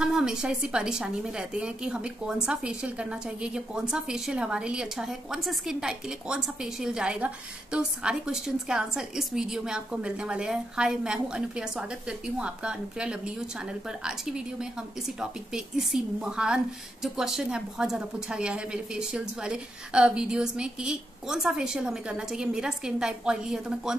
हम हमेशा इसी परेशानी में रहते हैं कि हमें कौन सा फेशियल करना चाहिए, या कौन सा फेशियल हमारे लिए अच्छा है, कौन सा स्किन टाइप के लिए कौन सा फेशियल जाएगा। तो सारे क्वेश्चन के आंसर इस वीडियो में आपको मिलने वाले हैं। हाय मैं हूँ अनुप्रिया, स्वागत करती हूँ आपका अनुप्रिया लवली यू चैनल पर। आज की वीडियो में हम इसी टॉपिक पे, इसी महान जो क्वेश्चन है, बहुत ज़्यादा पूछा गया है मेरे फेशियल्स वाले वीडियोज़ में कि कौन सा फेशियल हमें करना चाहिए? मेरा स्किन टाइप ऑयली है तो मैं कौन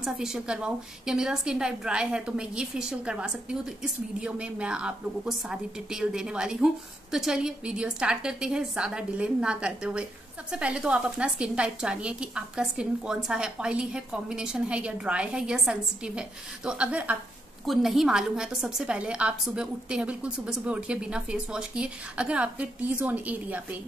सा फेशियल करवाऊं? या मेरा स्किन टाइप ड्राई है तो मैं ये फेशियल करवा सकती हूँ? तो इस वीडियो में मैं आप लोगों को सारी डिटेल देने वाली हूँ। तो चलिए वीडियो स्टार्ट करते हैं। ज़्यादा डिले ना करते हुए। सबसे पहले तो आप अपना स्किन टाइप जानिए कि आपका स्किन कौन सा है? ऑयली है कॉम्बिनेशन है या ड्राई है या सेंसिटिव है। तो अगर आप को नहीं मालूम है तो सबसे पहले आप सुबह उठते हैं, बिल्कुल सुबह सुबह उठिए, बिना फेस वॉश किए। अगर आपके टी जोन एरिया पे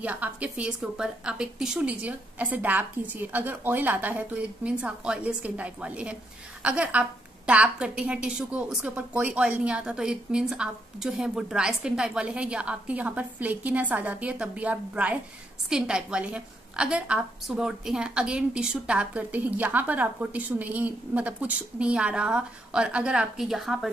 या आपके फेस के ऊपर आप एक टिश्यू लीजिए, ऐसे डैप कीजिए। अगर ऑयल आता है तो इट मीन्स आप ऑयली स्किन टाइप वाले हैं। अगर आप टैप करते हैं टिश्यू को, उसके ऊपर कोई ऑयल नहीं आता तो इट मीन्स आप जो है, वो ड्राई स्किन टाइप वाले हैं, या आपके यहाँ पर फ्लेकीनेस आ जाती है, तब भी आप ड्राई स्किन टाइप वाले हैं। अगर आप सुबह उठते हैं अगेन टिश्यू टैप करते हैं, यहाँ पर आपको टिश्यू नहीं मतलब कुछ नहीं आ रहा और अगर आपके यहाँ पर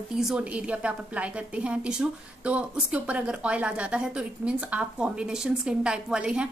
टी जोन एरिया पे आप अप्लाई करते हैं टिश्यू तो उसके ऊपर अगर ऑयल आ जाता है तो इट मीन्स आप कॉम्बिनेशन स्किन टाइप वाले हैं।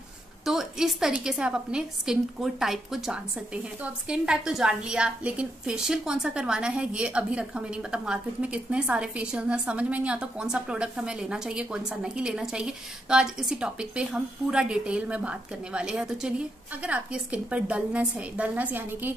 तो इस तरीके से आप अपने स्किन को टाइप को जान सकते हैं। तो अब स्किन टाइप तो जान लिया, लेकिन फेशियल कौन सा करवाना है, ये अभी रखा हमें नहीं मतलब मार्केट में कितने सारे फेशियल हैं, समझ में नहीं आता कौन सा प्रोडक्ट हमें लेना चाहिए, कौन सा नहीं लेना चाहिए। तो आज इसी टॉपिक पे हम पूरा डिटेल में बात करने वाले हैं। तो चलिए, अगर आपकी स्किन पर डलनेस है डलनेस यानी कि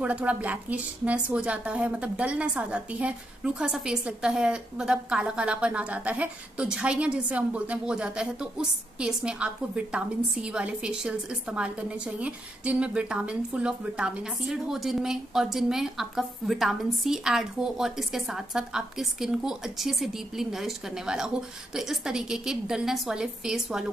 थोड़ा थोड़ा ब्लैकिशनेस हो जाता है मतलब डलनेस आ जाती है, रूखा सा फेस लगता है मतलब काला कालापन आ जाता है तो झाइयाँ जिसे हम बोलते हैं, वो हो जाता है तो उस केस में आपको विटामिन सी वाले फेशियल्स इस्तेमाल करने चाहिए जिनमें vitamin full of vitamin acid हो। जिनमें और जिनमें आपका विटामिन सी ऐड हो और इसके साथ साथ आपके स्किन को अच्छे से डीपली नरिश करने वाला हो। तो इस तरीके के डलनेस वाले फेस वालों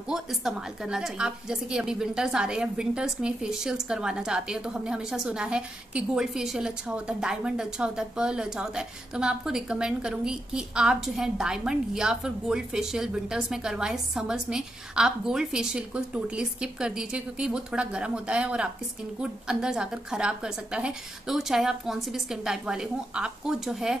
को इस्तेमाल करना चाहिए। आप जैसे कि अभी विंटर्स आ रहे हैं विंटर्स में फेशियल्स करवाना चाहते हैं तो हमने हमेशा सुना है कि गोल्ड फेशियल अच्छा होता है डायमंड अच्छा होता है पर्ल अच्छा होता है। तो मैं आपको रिकमेंड करूँगी कि आप जो है डायमंड या फिर गोल्ड फेशियल विंटर्स में करवाएँ समर्स में आप गोल्ड फेशियल को टोटली स्किप कर दीजिए, क्योंकि वो थोड़ा गर्म होता है और आपकी स्किन को अंदर जाकर खराब कर सकता है। तो चाहे आप कौन सी भी स्किन टाइप वाले हों, आपको जो है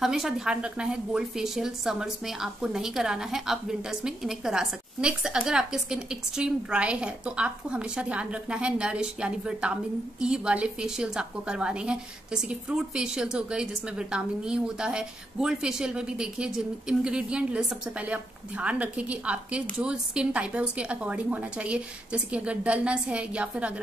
हमेशा ध्यान रखना है गोल्ड फेशियल समर्स में आपको नहीं कराना है, आप विंटर्स में इन्हें करा सकते नेक्स्ट अगर आपकी स्किन एक्सट्रीम ड्राई है तो आपको हमेशा ध्यान रखना है नरिश यानी विटामिन ई e वाले फेशियल्स आपको करवाने हैं। जैसे कि फ्रूट फेशियल्स हो गए जिसमें विटामिन ई e होता है। गोल्ड फेशियल में भी देखिए, जिन इंग्रेडिएंट लिस्ट सबसे पहले आप ध्यान रखें कि आपके जो स्किन टाइप है, उसके अकॉर्डिंग होना चाहिए। जैसे कि अगर डलनेस है या फिर अगर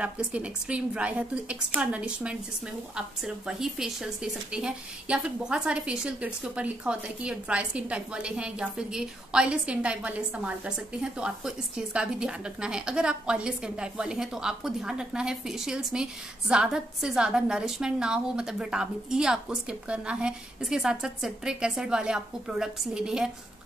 आपकी स्किन एक्सट्रीम ड्राई है तो एक्स्ट्रा नरिशमेंट जिसमें हो आप सिर्फ़ वही फेशियल्स दे सकते हैं। या फिर बहुत सारे फेशियल किट्स के ऊपर लिखा होता है कि ये ड्राई स्किन टाइप वाले हैं या फिर ये ऑयली स्किन टाइप वाले इस्तेमाल कर सकते हैं तो आपको इस चीज़ का भी ध्यान रखना है। अगर आप ऑयली स्किन टाइप वाले हैं तो आपको ध्यान रखना है फेशियल्स में ज़्यादा से ज़्यादा नरिशमेंट ना हो मतलब विटामिन ई e आपको स्किप करना है। इसके साथ साथ सिट्रिक एसिड वाले आपको प्रोडक्ट्स लेने हैं।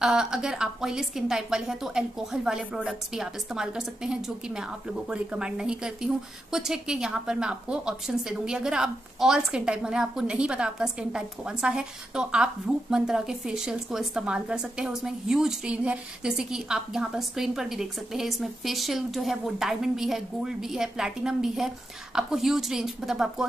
अगर आप ऑयली स्किन टाइप वाले हैं तो एल्कोहल वाले प्रोडक्ट्स भी आप इस्तेमाल कर सकते हैं, जो कि मैं आप लोगों को रिकमेंड नहीं करती हूँ। कुछ एक के यहाँ पर मैं आपको ऑप्शन दे दूँगी। अगर आप ऑल स्किन टाइप मैंने आपको नहीं पता आपका स्किन टाइप कौन सा है तो आप रूप मंत्रा के फेशियल्स को इस्तेमाल कर सकते हैं। उसमें ह्यूज रेंज है। जैसे कि आप यहाँ पर स्क्रीन पर भी देख सकते हैं, इसमें फेशियल जो है, वो डायमंड भी है गोल्ड भी है प्लेटिनम भी है। आपको ह्यूज रेंज मतलब आपको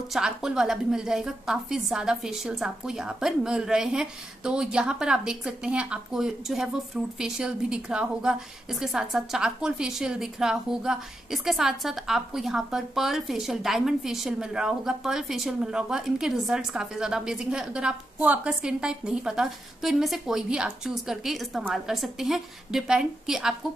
चारकोल वाला भी मिल जाएगा। काफ़ी ज़्यादा फेशियल्स आपको यहाँ पर मिल रहे हैं। तो यहाँ पर आप देख सकते हैं, आपको जो है वो फ्रूट फेशियल भी दिख रहा होगा, इसके साथ साथ चारकोल फेशियल दिख रहा होगा, इसके साथ साथ आपको यहाँ पर पर्ल फेशियल डायमंड फेशियल मिल रहा होगा पर्ल फेशियल मिल रहा होगा, इनके रिज़ल्ट काफ़ी ज़्यादा अमेजिंग है। अगर आपको आपका स्किन टाइप नहीं पता तो इनमें से कोई भी आप चूज़ करके इस्तेमाल कर सकते हैं। डिपेंड कि आपको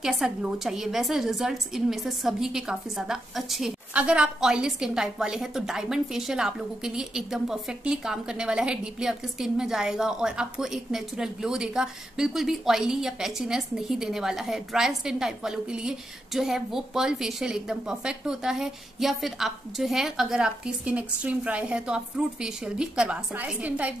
कैसा ग्लो चाहिए। वैसे रिज़ल्ट इनमें से सभी के काफ़ी ज़्यादा अच्छे हैं। अगर आप ऑयली स्किन टाइप वाले हैं तो डायमंड फेशियल आप लोगों के लिए एकदम परफेक्टली काम करने वाला है। डीपली आपकी स्किन में जाएगा और आपको एक नेचुरल ग्लो देगा। बिल्कुल भी ऑयली या पैचीनेस नहीं देने वाला है। ड्राई स्किन टाइप वालों के लिए जो है वो पर्ल फेशियल एकदम परफेक्ट होता है। या फिर आप जो है अगर आपकी स्किन एक्सट्रीम ड्राई है तो आप फ्रूट फेशियल भी करवा सकते हैं। स्किन टाइप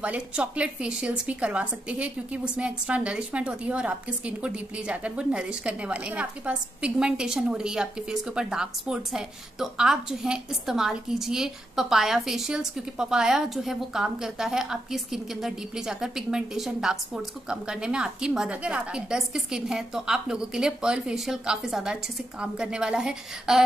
वाले चॉकलेट फेशियल्स भी करवा सकते हैं क्योंकि उसमें एक्स्ट्रा नरिशमेंट होती है और आपकी स्किन को डीपली जाकर वो नरिश करने वाले हैं। आपके पास पिगमेंटेशन हो रही है आपके फेस के ऊपर डार्क स्पॉट्स है तो आप जो है इस्तेमाल कीजिए पपाया फेशियल्स क्योंकि पपाया जो है वो काम करता है आपकी स्किन के अंदर डीपली जाकर पिगमेंटेशन डार्क स्पॉट्स को कम करने में आपकी मदद अगर आपकी डस्ट स्किन है तो आप लोगों के लिए पर्ल फेशियल काफ़ी ज़्यादा अच्छे से काम करने वाला है।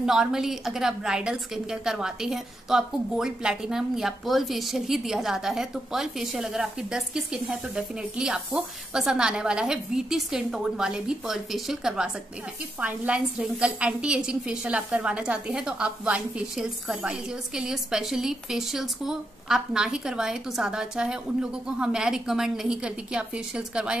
नॉर्मली अगर आप ब्राइडल स्किन केयर करवाते हैं तो आपको गोल्ड प्लेटिनम या पर्ल फेशियल ही दिया जाता है। तो पर्ल फेशियल अगर आपकी डस्ट की स्किन है तो डेफिनेटली आपको पसंद आने वाला है। वीटी स्किन टोन वाले भी पर्ल फेशियल करवा सकते हैं। कि fine lines wrinkle anti ageing facial आप करवाना चाहते हैं तो आप वाइन फेशियल्स करवाइए। उसके लिए स्पेशली फेशियल्स को आप ना ही करवाएँ तो ज़्यादा अच्छा है। उन लोगों को हम मैं रिकमेंड नहीं करती कि आप फेशियल्स करवाएँ।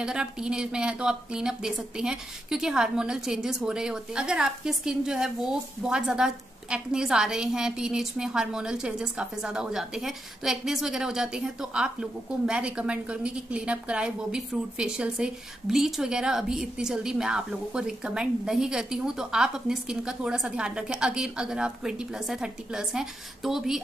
अगर आप टीन एज में हैं तो आप क्लीन अप दे सकते हैं, क्योंकि हार्मोनल चेंजेस हो रहे होते हैं। अगर आपकी स्किन जो है, वो बहुत ज़्यादा एक्नेज आ रहे हैं टीनेज में हार्मोनल चेंजेस काफ़ी ज़्यादा हो जाते हैं तो एक्नेज वगैरह हो जाते हैं तो आप लोगों को मैं रिकमेंड करूँगी कि क्लीन अप कराए, वो भी फ्रूट फेशियल से। ब्लीच वगैरह अभी इतनी जल्दी मैं आप लोगों को रिकमेंड नहीं करती हूँ तो आप अपनी स्किन का थोड़ा सा ध्यान रखें। अगेन अगर आप ट्वेंटी प्लस है थर्टी प्लस है तो भी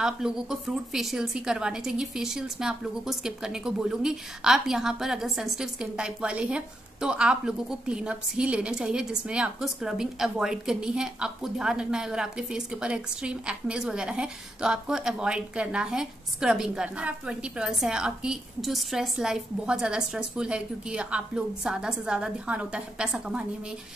आप लोगों को फ्रूट फेशियल्स ही करवाने चाहिए। फेशियल्स में आप लोगों को स्किप करने को बोलूँगी। आप यहाँ पर अगर सेंसिटिव स्किन टाइप वाले हैं तो आप लोगों को क्लीनअप्स ही लेने चाहिए, जिसमें आपको स्क्रबिंग अवॉइड करनी है। आपको ध्यान रखना है, अगर आपके फेस के ऊपर एक्सट्रीम एक्नेस वगैरह है तो आपको अवॉइड करना है स्क्रबिंग करना। आप ट्वेंटी प्लस है, आपकी जो स्ट्रेस लाइफ बहुत ज़्यादा स्ट्रेसफुल है, क्योंकि आप लोग ज़्यादा से ज़्यादा ध्यान होता है पैसा कमाने में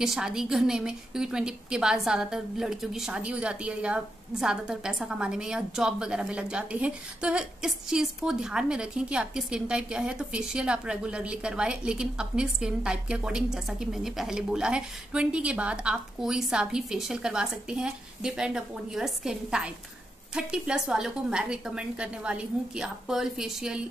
या शादी करने में, क्योंकि ट्वेंटी के बाद ज़्यादातर लड़कियों की शादी हो जाती है या ज़्यादातर पैसा कमाने में या जॉब वगैरह में लग जाते हैं तो इस चीज़ को ध्यान में रखें कि आपकी स्किन टाइप क्या है तो फेशियल आप रेगुलरली करवाए, लेकिन अपने स्किन टाइप के अकॉर्डिंग जैसा कि मैंने पहले बोला है ट्वेंटी के बाद आप कोई सा भी फेशियल करवा सकते हैं depend upon your skin type thirty plus वालों को मैं रिकमेंड करने वाली हूँ कि आप पर्ल फेशियल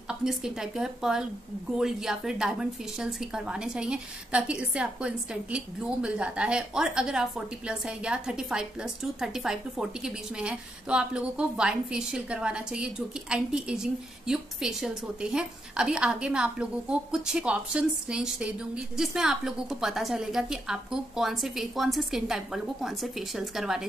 अपनी स्किन टाइप के पर्ल गोल्ड या फिर डायमंड फेशियल्स ही करवाने चाहिए, ताकि इससे आपको इंस्टेंटली ग्लो मिल जाता है। और अगर आप 40 प्लस है या 35 प्लस टू 35 टू 40 के बीच में है तो आप लोगों को वाइन फेशियल करवाना चाहिए, जो कि एंटी एजिंग युक्त फेशियल्स होते हैं। अभी आगे मैं आप लोगों को कुछ एक ऑप्शन रेंज दे दूँगी, जिसमें आप लोगों को पता चलेगा कि आपको कौन से कौन से स्किन टाइप वालों को कौन से फेशियल्स करवाने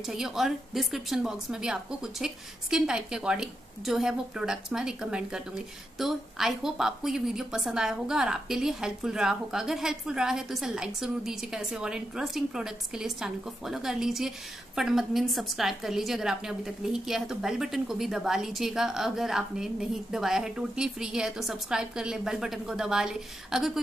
चाहिए, और डिस्क्रिप्शन बॉक्स में भी आपको कुछ एक स्किन टाइप के अकॉर्डिंग जो है वो प्रोडक्ट्स मैं रिकमेंड कर दूँगी। तो आई होप आपको ये वीडियो पसंद आया होगा और आपके लिए हेल्पफुल रहा होगा। अगर हेल्पफुल रहा है तो इसे लाइक ज़रूर दीजिएगा ऐसे और इंटरेस्टिंग प्रोडक्ट्स के लिए इस चैनल को फॉलो कर लीजिए। फटमत मीन सब्सक्राइब कर लीजिए। अगर आपने अभी तक नहीं किया है तो बेल बटन को भी दबा लीजिएगा। अगर आपने नहीं दबाया है टोटली फ्री है तो सब्सक्राइब कर ले बेल बटन को दबा ले। अगर कोई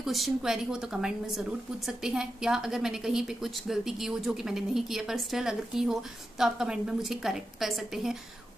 क्वेश्चन क्वेरी हो तो कमेंट में ज़रूर पूछ सकते हैं। या अगर मैंने कहीं पे कुछ गलती की हो जो कि मैंने नहीं की है पर स्टिल अगर की हो तो आप कमेंट में मुझे करेक्ट कर सकते हैं।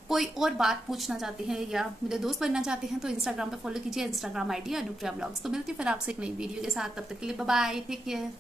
कोई और बात पूछना चाहते हैं या मेरे दोस्त बनना चाहते हैं तो इंस्टाग्राम पर फॉलो कीजिए। इंस्टाग्राम आईडी अनुप्रिया ब्लॉग्स तो मिलती फिर आपसे एक नई वीडियो के साथ। तब तक के लिए बाय टेक केयर